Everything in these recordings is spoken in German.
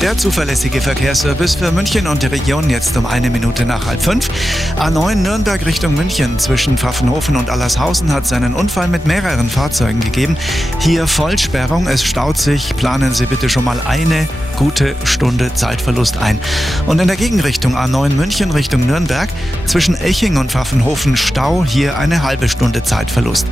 Der zuverlässige Verkehrsservice für München und die Region jetzt um eine Minute nach halb fünf. A9 Nürnberg Richtung München zwischen Pfaffenhofen und Allershausen hat seinen Unfall mit mehreren Fahrzeugen gegeben. Hier Vollsperrung, es staut sich. Planen Sie bitte schon mal eine gute Stunde Zeitverlust ein. Und in der Gegenrichtung A9 München Richtung Nürnberg zwischen Eching und Pfaffenhofen Stau, hier eine halbe Stunde Zeitverlust.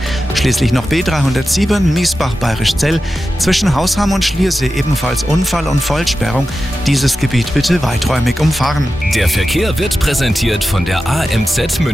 Schließlich noch B307 Miesbach-Bayerisch-Zell zwischen Hausham und Schliersee ebenfalls Unfall und Vollsperrung. Dieses Gebiet bitte weiträumig umfahren. Der Verkehr wird präsentiert von der AMZ München.